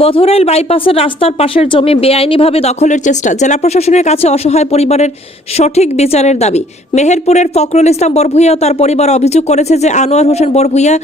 বধরাইল বাইপাসের রাস্তার পাশের জমি বেআইনিভাবে দখলের চেষ্টা। জেলা প্রশাসনের কাছে অসহায় পরিবারের সঠিক বিচারের দাবি। মেহেরপুরের ফখরুল ইসলাম বরভুইয়া তার পরিবার অভিযোগ করেছে যে আনোয়ার হোসেন বরভুইয়া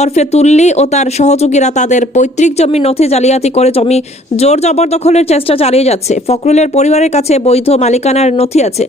ওরফে তুল্লি ও তার সহযোগীরা তাদের পৈতৃক জমি নথি জালিয়াতি করে জমি জোর জবরদখলের চেষ্টা চালিয়ে যাচ্ছে। ফখরুলের পরিবারের কাছে বৈধ মালিকানার নথি আছে।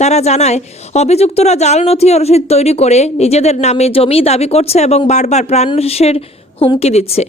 তারা জানায়, অভিযুক্তরা জাল নথি ও রসিদ তৈরি করে নিজেদের নামে জমি দাবি করছে এবং বারবার প্রাণনাশের হুমকি দিচ্ছে।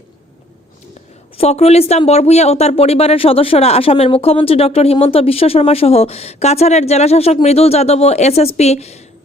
ফখরুল ইসলাম বরভুইয়া ও তার পরিবারের সদস্যরা আসামের মুখ্যমন্ত্রী ডক্টর হিমন্ত বিশ্ব শর্মা সহ কাছাড়ের জেলাশাসক মৃদুল যাদব ও এসএসপি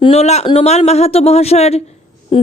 নোলা নোমাল মাহাতো মহাশয়ের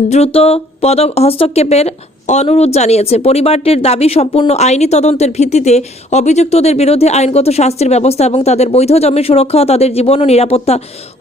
দ্রুত পদ হস্তক্ষেপের অনুরোধ জানিয়েছে। পরিবারটির দাবি, সম্পূর্ণ আইনি তদন্তের ভিত্তিতে অভিযুক্তদের বিরুদ্ধে আইনগত শাস্তির ব্যবস্থা এবং তাদের বৈধ জমির সুরক্ষা তাদের জীবন ও নিরাপত্তা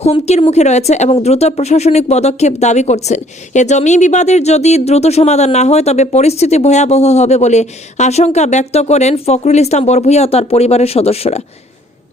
হুমকির মুখে রয়েছে এবং দ্রুত প্রশাসনিক পদক্ষেপ দাবি করছেন। এ জমি বিবাদের যদি দ্রুত সমাধান না হয়, তবে পরিস্থিতি ভয়াবহ হবে বলে আশঙ্কা ব্যক্ত করেন ফখরুল ইসলাম বরভুইয়া ও তার পরিবারের সদস্যরা।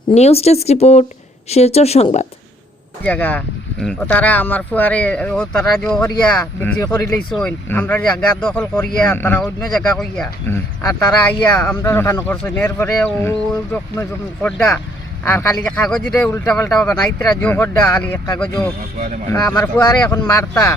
নিউজ ডেস্ক রিপোর্ট, শিলচর সংবাদ। জায়গা ও তারা আমার ফুয়ারে ও তারা যে করিয়া বিক্রি করি লইছইন আমরা জায়গা দখল করিয়া তারা অন্য জায়গা কইয়া আর তারা আইয়া আমরা ওখানে করছেন এরপরে ও কড্ডা আর খালি কাগজরে উল্টা পাল্টা বানাইতরা জো কড্ডা খালি কাগজ। আমার ফুয়ারে এখন মারতা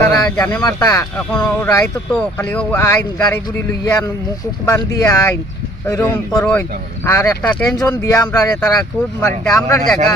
তারা জানে মারতা এখন ও রাইতো তো খালি আইন গাড়ি গুড়ি লইয়া মুখ বান্ধিয়া আইন। ওইরকম করইন আর একটা টেনশন দিয়া আমরা রে তারা খুব মারি আমরা জায়গা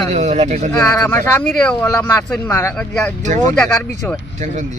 আর আমার স্বামীরে ওলা মারছেন মারা ও জায়গার বিষয়।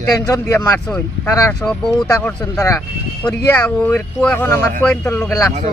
টেনশন দিয়ে। মারছেন। তারা সব বহুতা করছেন তারা। করিয়া কো এখন আমার কোয়েন্তর লোকে লাগছে।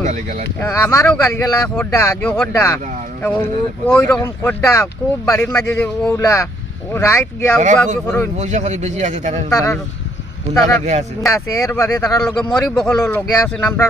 আমারও গাড়ি গেলা হড্ডা যে হড্ডা। ওই রকম হড্ডা খুব বাড়ির মাঝে যে ওলা। ও রাইত গিয়া উবা করে তারা আছে। আছে এর বাদে লগে মরি বকল লগে আছে আমরা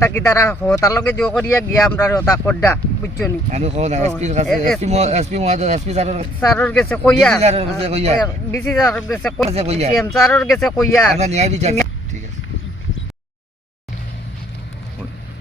তাকি তারা হতার লগে জো করিয়া গিয়া আমরা হতা কড্ডা বুঝছ নি আমি কো না এসপির কাছে এসপি এসপি মহাজন এসপি স্যারের স্যারের গেছে কইয়া DC স্যারের কইয়া। ডিসি স্যারের গেছে কইয়া। সিএম স্যারের গেছে কইয়া আমরা ন্যায় বিচার ঠিক আছে।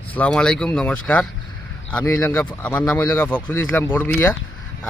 আসসালামু আলাইকুম নমস্কার। আমি আমার নাম ইলঙ্গা ফখরুল ইসলাম বড়বিয়া।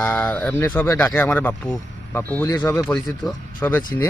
আর এমনি সবে ডাকে আমার বাপ্পু বাপ্পু বলে সবে পরিচিত সবে চিনে।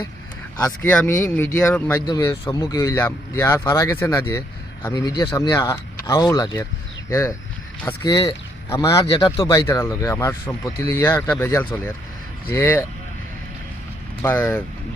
আজকে আমি মিডিয়ার মাধ্যমে সম্মুখীন হইলাম যে আর ফারা গেছে না যে আমি মিডিয়ার সামনে আওয়াও লাগে। আজকে আমার যেটার তো বাই তারার লগে, আমার সম্পত্তি লইয়া একটা বেজাল চলে। যে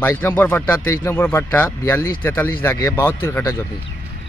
বাইশ নম্বর পাট্টা তেইশ নম্বর পাট্টা বিয়াল্লিশ, তেতাল্লিশ লাগে বাহাত্তর কাটা জমি।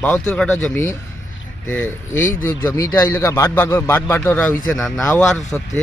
বাহাত্তর কাটা জমি এই জমিটা এলাকা বাট বাগ, বাট বাটরা হয়েছে না না হওয়ার সত্ত্বে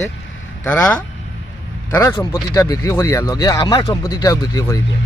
তারা তারা সম্পত্তিটা বিক্রি করিয়া লগে আমার সম্পত্তিটাও বিক্রি করে দিয়ে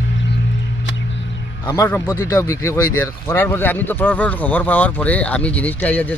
আমার সম্পত্তিটাও বিক্রি করে দিয়ে। করার পরে আমি তো পর পর খবর পাওয়ার পরে আমি জিনিসটা ইয়া যে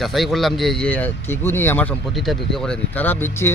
যাচাই করলাম যে যে ঠিকুনি আমার সম্পত্তিটা বিক্রি করে নি। তারা বিচ্ছে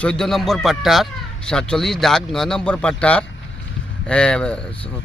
চোদ্দ নম্বর পাট্টার সাতচল্লিশ দাগ, নয় নম্বর পাট্টার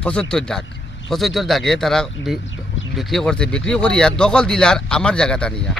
পঁচাত্তর দাগ। পঁচাত্তর দাগে তারা বিক্রি করছে বিক্রি করিয়া দখল দিলার আমার জায়গাটা নিয়া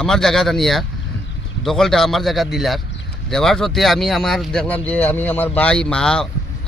আমার জায়গাটা নিয়া দখলটা আমার জায়গা দিলার দেওয়ার সত্ত্বে আমি আমার দেখলাম যে, আমি আমার ভাই মা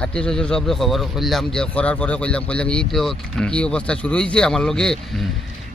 আত্মীয় স্বজন সবরে খবর করলাম যে করার পরে কইলাম কইলাম এই তো কি অবস্থা শুরু হয়েছে আমার লগে?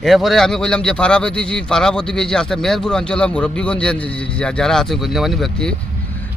এরপরে আমি কইলাম যে পাড়া প্রতিবেশী পাড়া প্রতিবেশী আছে মেহেরপুর অঞ্চলের মুরব্বীগঞ্জ যারা আছে গণ্যমান্য ব্যক্তি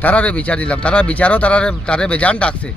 তারারে বিচার দিলাম। তারা বিচারও তারারে তারে বেজান ডাকছে।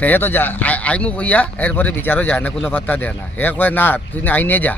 তো হে তো যা আই- আইমু কইয়া এরপরে বিচারও যায় না কোনো পাত্তা দেয় না। হে কয় না তুই আইনে যা।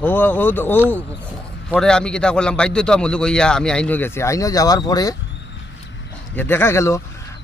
ও ও ও পরে আমি কিতা করলাম বাধ্যতামূলক হইয়া আমি আইনও গেছি। আইনও যাওয়ার পরে যে দেখা গেল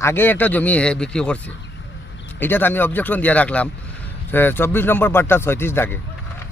আগে একটা জমি হে বিক্রি করছে। এটাতে আমি অবজেকশন দিয়ে রাখলাম চব্বিশ নম্বর পাট্টা ছয়ত্রিশ দাগে।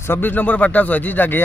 চব্বিশ নম্বর পাট্টা ছয়ত্রিশ দাগে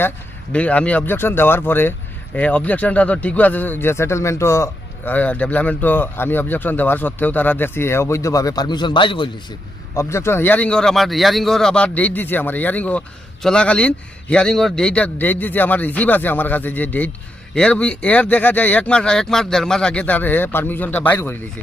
আমি অবজেকশন দেওয়ার পরে অবজেকশনটা তো ঠিকও আছে যে সেটেলমেন্টও ডেভেলপমেন্টও আমি অবজেকশন দেওয়ার সত্ত্বেও তারা দেখছি এ অবৈধভাবে পারমিশন বাইর করে দিছে। অবজেকশন হিয়ারিংর আমার হিয়ারিংর আবার ডেট দিছে আমার হিয়ারিংও চলাকালীন হিয়ারিংর ডেট ডেট দিছে আমার রিসিভ আছে আমার কাছে যে ডেট এর এর দেখা যায় এক মাস এক মাস, দেড় মাস আগে তার পারমিশনটা বাইর করে দিয়েছে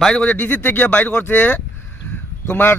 বাইর করছে ডিসির থেকে বাইর করছে তোমার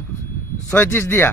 ছয়ত্রিশ দিয়া।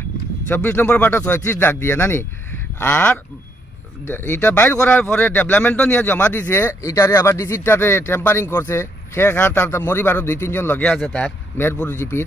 চব্বিশ নম্বর বাটা ছয়ত্রিশ ডাক দিয়ে, নানি? আর এটা বাইর করার পরে ডেভেলপমেন্টও নিয়ে জমা দিছে, এটারে আবার ডিসিটারে টেম্পারিং করছে। সে আর তার মরিবারও দুই, তিনজন লগে আছে তার, মেহেরপুর জিপির।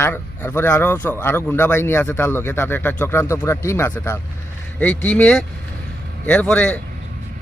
আর তারপরে আরও আরও গুন্ডা বাহিনী আছে তার লগে, তার একটা চক্রান্ত পুরা টিম আছে তার। এই টিমে এরপরে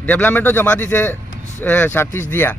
ডেভেলপমেন্টও জমা দিছে সাতত্রিশ দিয়া।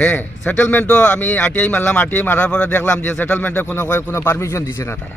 হ্যাঁ সেটেলমেন্টও আমি আরটিআই মারলাম আরটিআই মারার পরে দেখলাম যে সেটেলমেন্টে কোনো কোনো পারমিশন দিছে না তারা।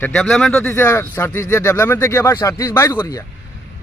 তো ডেভেলপমেন্টও দিছে সাতত্রিশ দিয়ে ডেভেলপমেন্ট থেকে আবার সাতত্রিশ বাইর করিয়া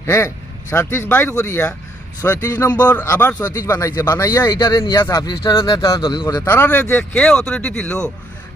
হ্যাঁ সাতত্রিশ বাইর করিয়া ছয়ত্রিশ নম্বর আবার ছয়ত্রিশ বানাইছে। বানাইয়া এইটারে নিয়া সাব রেজিস্টারে তারা দলিল করে। তারারে যে কে অথরিটি দিল,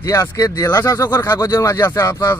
যে আজকে জেলা শাসকের কাগজের মাঝে আছে আপনার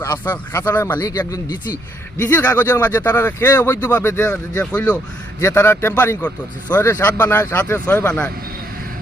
খাসারের মালিক একজন ডিসি ডিসির কাগজের মাঝে তারা কে অবৈধভাবে যে- যে কইল যে তারা টেম্পারিং করতো। ছয়ের সাত বানায়, সাতে ছয় বানায়।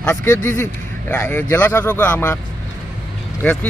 আজকে ডিসি জেলা শাসক আমার এসপি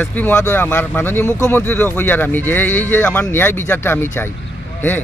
এসপি মহোদয় আমার মাননীয় মুখ্যমন্ত্রীরও কইয়ার আমি যে এই যে আমার ন্যায় বিচারটা আমি চাই হ্যাঁ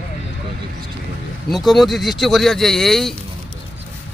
মুখ্যমন্ত্রী দৃষ্টি করিয়া যে এই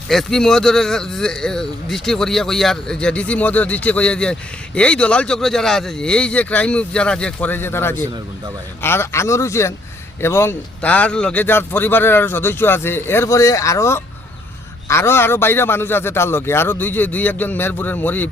এসপি মহোদয়ের যে, এ, দৃষ্টি করিয়া কইয়ার যে ডিসি মহোদয়ের দৃষ্টি করিয়া যে এই দলাল চক্র যারা আছে এই যে ক্রাইম যারা যে করে যে তারা যে আর হোসেন এবং তার লগে যার পরিবারের আরও সদস্য আছে এরপরে আরও আরও আরও বাইরে মানুষ আছে তার লগে। আরও দুই যে দুই একজন মেহেরপুরের মরিব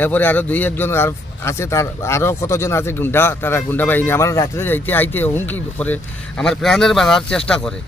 এরপরে আরও দুই একজন আর আছে তার আরও কতজন আছে গুন্ডা তারা গুন্ডা বাহিনী। আমার রাত্রে যাইতে আইতে হুমকি করে আমার প্রাণের বাঁধার চেষ্টা করে।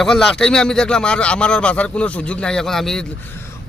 এখন লাস্ট টাইমে আমি দেখলাম আর আমার আর বাঁচার কোনো সুযোগ নাই। এখন আমি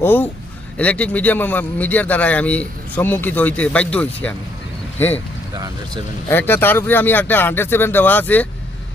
ও ইলেকট্রিক মিডিয়াম মিডিয়ার দ্বারাই আমি সম্মুখিত হইতে বাধ্য হয়েছি আমি। হ্যাঁ। একটা তার উপরে আমি একটা হান্ড্রেড সেভেন দেওয়া আছে।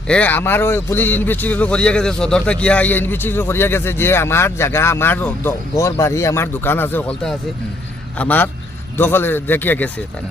এ আমার ওই পুলিশ ইনভেস্টিগেশন করিয়া গেছে সদর থাকিয়া এই ইনভেস্টিগেশন করিয়া গেছে যে আমার জায়গা আমার ঘর বাড়ি আমার দোকান আছে হলতা আছে আমার দখলে দেখিয়া গেছে তারা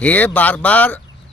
এ বারবার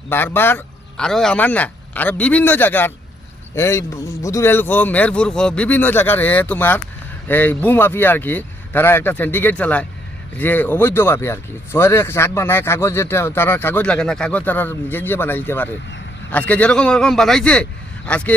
বারবার আরও আমার না আরও বিভিন্ন জায়গার এই বুদুরেল খো মেহেরপুর খো বিভিন্ন জায়গার হে তোমার এই বু মাফিয়া আর কি তারা একটা সিন্ডিকেট চালায় যে অবৈধভাবে আর কি। শহরে সাত বানায় কাগজ যেটা তারা কাগজ লাগে না কাগজ তারা নিজে নিজে বানাই দিতে পারে আজকে যেরকম ওরকম বানাইছে আজকে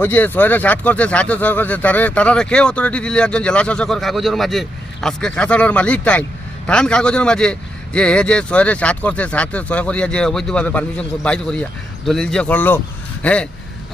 ওই যে শহরে সাত করছে সাথে ছয় করছে তারা তারা কে অথরিটি দিলে একজন জেলা শাসকের কাগজের মাঝে আজকে খাসানোর মালিক তাই। তান কাগজের মাঝে যে এ যে শহরে সাত করছে সাথে ছয় করিয়া যে অবৈধভাবে পারমিশন বাইর করিয়া দলিল যে করল হ্যাঁ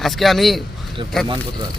আজকে আমি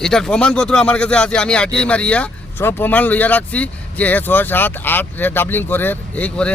এটার প্রমাণপত্র আমার কাছে আছে আমি আটিআই মারিয়া সব প্রমাণ লইয়া রাখছি যে এ ছয় সাত আট ডাবলিং করে এই করে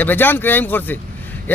এ বেজান ক্রাইম করছে।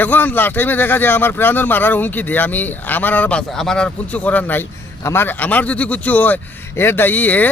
এখন লাস্ট টাইমে দেখা যায় আমার প্রাণের মারার হুমকি দিয়ে আমি আমার আর বাঁচা আমার আর কিছু করার নাই। আমার আমার যদি কিছু হয় এর দায়ী এ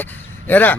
এরা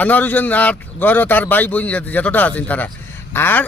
আনোয়ার হোসেন। আর গড় তার ভাই বোন যতটা আছেন তারা। আর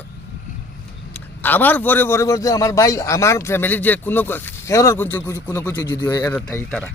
আমার পরে পরবর্তী আমার ভাই আমার ফ্যামিলির যে কোনো কোনো কিছু কোনো কিছু যদি হয় এরা দায়ী তারা।